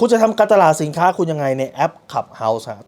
คุณจะทำการตลาดสินค้าคุณยังไงในแอป Clubhouse ครับ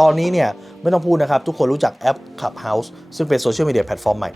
ตอนนี้เนี่ยไม่ต้องพูดนะครับ ทุกคนรู้จักแอป Clubhouse ซึ่งเป็นโซเชียลมีเดียแพลตฟอร์มใหม่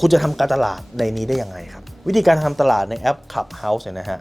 คุณจะทำการตลาดในนี้ได้ยังไงครับ วิธีการทำตลาดในแอป Clubhouse เนี่ยนะฮะ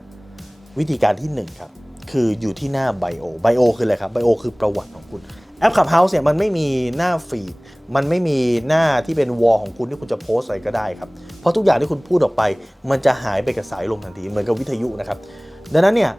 วิธีการที่ 1 ครับ คืออยู่ที่หน้าไบโอไบโอคืออะไรครับไบโอคือประวัติของคุณ แอป Clubhouse เนี่ยมันไม่มีหน้าฟีด มันไม่มีหน้าที่เป็นวอลของคุณที่คุณจะโพสอะไรก็ได้ครับ เพราะทุกอย่างที่คุณพูดออกไป มันจะหายไปกับสายลมทันทีเหมือนกับวิทยุนะครับ ดังนั้นเนี่ย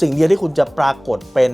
สิ่งเดียวที่คุณจะปรากฏเป็น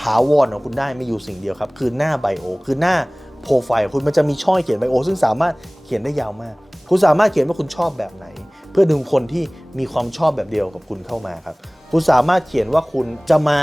ถาวรของคุณได้ไม่อยู่สิ่งเดียวครับ คือหน้าไบโอคือหน้าโปรไฟล์ของคุณมันจะมีช่องเขียนไบโอซึ่งสามารถเขียนได้ยาวมาก คุณสามารถเขียนว่าคุณชอบแบบไหน เพื่อดึงคนที่มีความชอบแบบเดียวกับคุณเข้ามาครับ คุณสามารถเขียนว่าคุณจะมา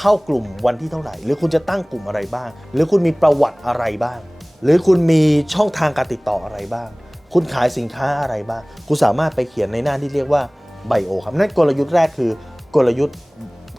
เข้ากลุ่มวันที่เท่าไหร่ หรือคุณจะตั้งกลุ่มอะไรบ้าง หรือคุณมีประวัติอะไรบ้าง หรือคุณมีช่องทางการติดต่ออะไรบ้าง คุณขายสินค้าอะไรบ้าง คุณสามารถไปเขียนในหน้าที่เรียกว่าไบโอครับนั่นกลยุทธ์แรกคือกลยุทธ์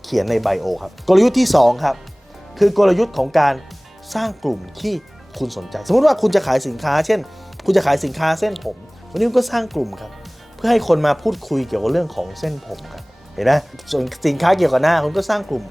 เขียนในไบโอครับ กลยุทธ์ที่สองครับ คือกลยุทธ์ของการสร้างกลุ่มที่คุณสนใจ สมมติว่าคุณจะขายสินค้า เช่น คุณจะขายสินค้าเส้นผม วันนี้คุณก็สร้างกลุ่มครับ เพื่อให้คนมาพูดคุยเกี่ยวกับเรื่องของเส้นผมครับ เห็นไหมส่วนสินค้าเกี่ยวกับหน้าคุณก็สร้างกลุ่ม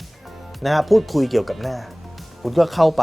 นะฮะพูดคุยเกี่ยวกับหน้า คุณก็เข้าไป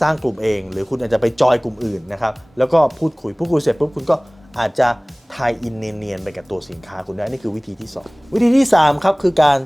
สร้างกลุ่มเอง หรือคุณอาจจะไปจอยกลุ่มอื่นนะครับแล้วก็พูดคุยพูดคุยเสร็จปุ๊บคุณก็อาจจะทายอินเนียนๆไปกับตัวสินค้าคุณได้นี่คือวิธีที่ 2 วิธีที่ 3 ครับ คือการ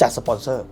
จัดสปอนเซอร์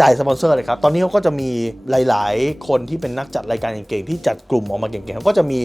จ่ายสปอนเซอร์เลยครับ ตอนนี้เขาก็จะมีหลาย ๆ คนที่เป็นนักจัดรายการเก่งๆ ที่จัดกลุ่มออกมาเก่งๆเขาก็จะมี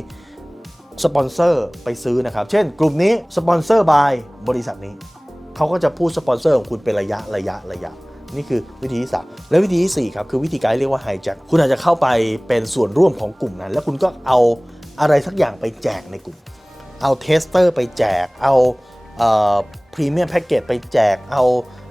สปอนเซอร์ไปซื้อนะครับ เช่น กลุ่มนี้สปอนเซอร์บายบริษัทนี้ เขาก็จะพูดสปอนเซอร์ของคุณเป็นระยะระยะระยะ นี่คือวิธีที่ 3 และวิธีที่ 4 ครับ คือวิธีการเรียกว่าไฮแจ็คคุณอาจจะเข้าไปเป็นส่วนร่วมของกลุ่มนั้น แล้วคุณก็เอาอะไรสักอย่างไปแจกในกลุ่ม เอาเทสเตอร์ไปแจก เอาพรีเมียมแพ็กเกจไปแจก เอา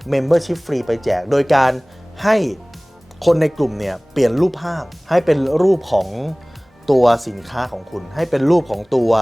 เมมเบอร์ชิพฟรีไปแจก โดยการให้คนในกลุ่มเนี่ยเปลี่ยนรูปภาพให้เป็นรูปของตัวสินค้าของคุณ ให้เป็นรูปของตัว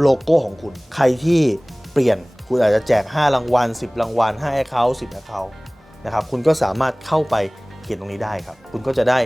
โลโก้ของคุณ ใครที่เปลี่ยนคุณอาจจะแจก 5 รางวัล 10 รางวัล5 account 10 account นะครับ คุณก็สามารถเข้าไปเขียนตรงนี้ได้ครับ คุณก็จะได้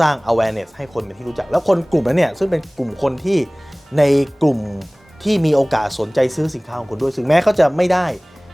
สร้าง awareness ให้คนเป็นที่รู้จัก แล้วคนกลุ่มนั้นเนี่ยซึ่งเป็นกลุ่มคนที่ในกลุ่มที่มีโอกาสสนใจซื้อสินค้าของคุณด้วยถึงแม้เขาจะไม่ได้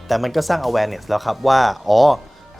แต่มันก็สร้าง awareness แล้วครับว่าอ๋อ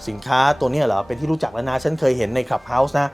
สินค้าตัวนี้เหรอเป็นที่รู้จักแล้วนะฉันเคยเห็นใน Clubhouse นะ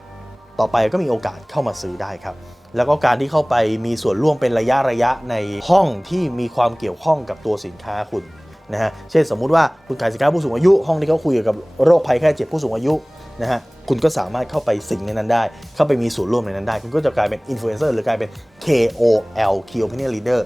ต่อไปก็มีโอกาสเข้ามาซื้อได้ครับแล้วก็การที่เข้าไปมีส่วนร่วมเป็นระยะระยะในห้องที่มีความเกี่ยวข้องกับตัวสินค้าคุณ นะฮะเช่นสมมุติว่าคุณขายสินค้าผู้สูงอายุ ห้องที่เขาคุยเกี่ยวกับโรคภัยแค่เจ็บผู้สูงอายุนะฮะคุณก็สามารถเข้าไปสิงในนั้นได้ เข้าไปมีส่วนร่วมในนั้นได้ คุณก็จะกลายเป็นอินฟลูเอนเซอร์หรือกลายเป็น KOL Key Opinion Leader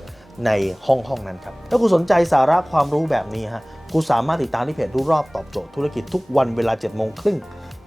ในห้องห้องนั้นครับ ถ้าคุณสนใจสาระความรู้แบบนี้ฮะคุณสามารถติดตามที่เพจรู้รอบตอบโจทย์ธุรกิจทุกวันเวลา7จ็ดโมงครึ่ง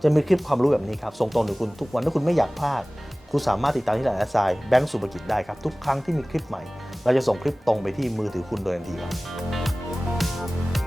จะมีคลิปความรู้แบบนี้ครับส่งตรงถึงคุณทุกวันถ้าคุณไม่อยากพลาด คุณสามารถติดตามที่ไลน์แอสไซแบงก์สุภกิจได้ครับทุกครั้งที่มีคลิปใหม่ เราจะส่งคลิปตรงไปที่มือถือคุณโดยทันทีครับ Bye.